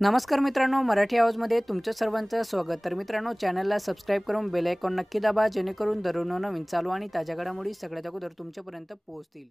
नमस्कार मित्रांनो मराठी आवाजमध्ये तुमचं सर्वांचं स्वागत. तर मित्रांनो चॅनलला सबस्क्राईब करून बेल आयकॉन नक्की दाबा जेणेकरून दररोज नवीन चालू आणि ताज्या घडामोडी सगळ्यात अगोदर तुमच्यापर्यंत पोहोचतील.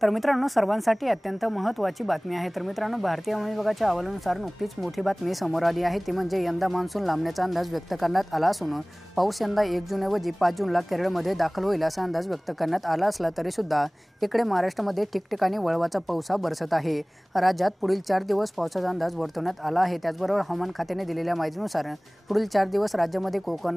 तर मित्रांनो सर्वांसाठी अत्यंत महत्त्वाची बातमी आहे. तर मित्रांनो भारतीय हवामान विभागाच्या अहवालानुसार नुकतीच मोठी बातमी समोर आली आहे. ती म्हणजे यंदा मान्सून लांबण्याचा अंदाज व्यक्त करण्यात आला असून पाऊस यंदा एक जूनऐवजी पाच जूनला केरळमध्ये दाखल होईल असा अंदाज व्यक्त करण्यात आला असला तरीसुद्धा इकडे महाराष्ट्रामध्ये ठिकठिकाणी वळवाचा पाऊस हा बरसत आहे. राज्यात पुढील चार दिवस पावसाचा अंदाज वर्तवण्यात आला आहे. त्याचबरोबर हवामान खात्याने दिलेल्या माहितीनुसार पुढील चार दिवस राज्यामध्ये कोकण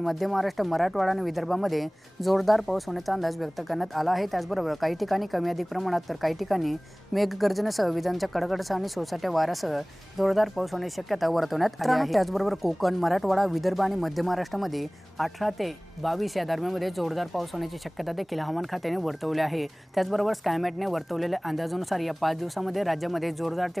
मध्य महाराष्ट्र मराठवाडा आणि विदर्भामध्ये जोरदार पाऊस होण्याचा अंदाज व्यक्त करण्यात आला आहे. त्याचबरोबर काही ठिकाणी कमी अधिक प्रमाणात तर काही ठिकाणी मेघगर्जनेसह विजांच्या कडकडासह आणि सोसाट्या वाऱ्यासह जोरदार पाऊस होण्याची शक्यता वर्तवण्यात आली आहे. त्याचबरोबर कोकण मराठवाडा विदर्भ आणि मध्य महाराष्ट्रामध्ये अठरा ते बावीस या दरम्यानमध्ये जोरदार पाऊस होण्याची शक्यता देखील हवामान खात्याने वर्तवली आहे. त्याचबरोबर स्कायमॅटने वर्तवलेल्या अंदाजानुसार या पाच दिवसामध्ये राज्यामध्ये जोरदार ते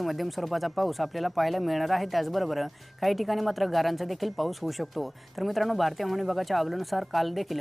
मध्यम स्वरूपाचा पाऊस आपल्याला पाहायला मिळणार आहे. त्याचबरोबर काही ठिकाणी मात्र गारांचा देखील पाऊस होऊ शकतो. तर मित्रांनो भारतीय हवामान विभागाच्या अवलनुसार काल देखील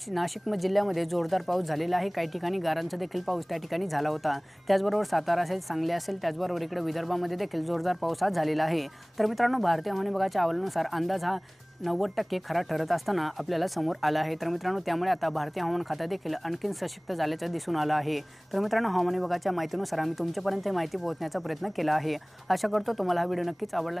नाशिक जिल्ह्यामध्ये जोरदार पाऊस झालेला आहे. काही ठिकाणी गारांचा देखील पाऊस त्या ठिकाणी झाला होता. त्याचबरोबर सातारा असेल सांगली असेल त्याचबरोबर इकडे विदर्भामध्ये देखील जोरदार पाऊस हा झालेला आहे. तर मित्रांनो भारतीय हवामान विभागाच्या अहवालानुसार अंदाज हा नव्वद टक्के खरा ठरत असताना आपल्याला समोर आला आहे. तर मित्रांनो त्यामुळे आता भारतीय हवामान खातं देखील आणखीन सशक्त झाल्याचं दिसून आलं आहे. तर मित्रांनो हवामान विभागाच्या माहितीनुसार आम्ही तुमच्यापर्यंत माहिती पोहोचण्याचा प्रयत्न केला आहे. आशा करतो तुम्हाला हा व्हिडिओ नक्कीच आवडला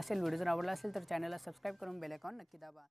असेल. व्हिडिओ जर आवडला असेल तर चॅनलला सबस्क्राईब करून बेल नक्की दाबा.